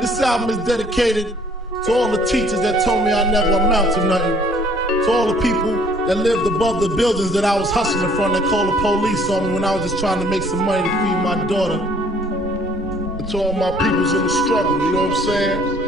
This album is dedicated to all the teachers that told me I never amount to nothing. To all the people that lived above the buildings that I was hustling in from that called the police on me when I was just trying to make some money to feed my daughter. And to all my peoples in the struggle, you know what I'm saying?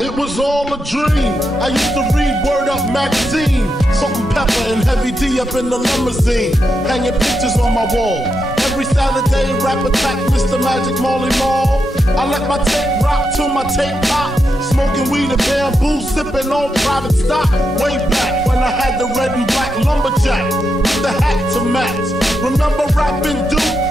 It was all a dream. I used to read Word Up magazine, Salt-N-Pepa and Heavy D up in the limousine, hanging pictures on my wall. Every Saturday, rap attack, Mr. Magic Marley Marl. I let my tape rock till my tape pop. Smoking weed and bamboo, sipping on private stock. Way back when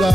Super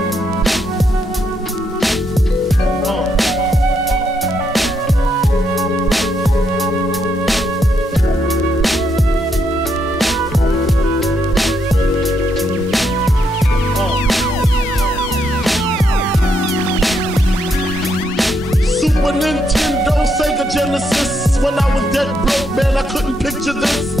Nintendo, Sega Genesis. When I was dead broke, man, I couldn't picture this.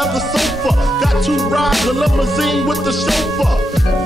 Leather sofa. Got two rides, a limousine with the chauffeur.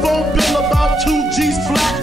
Phone bill about two G's flat.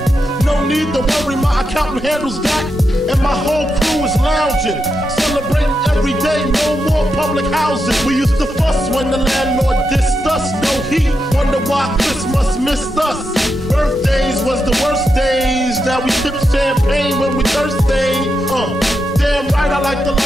No need to worry, my accountant handles that. And my whole crew is lounging. Celebrating every day, no more public housing. We used to fuss when the landlord dissed us. No heat, wonder why Christmas missed us. Birthdays was the worst days. Now we sip champagne when we thirsty. Uh, damn right, I like the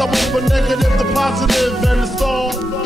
I went from negative to positive, and it's all.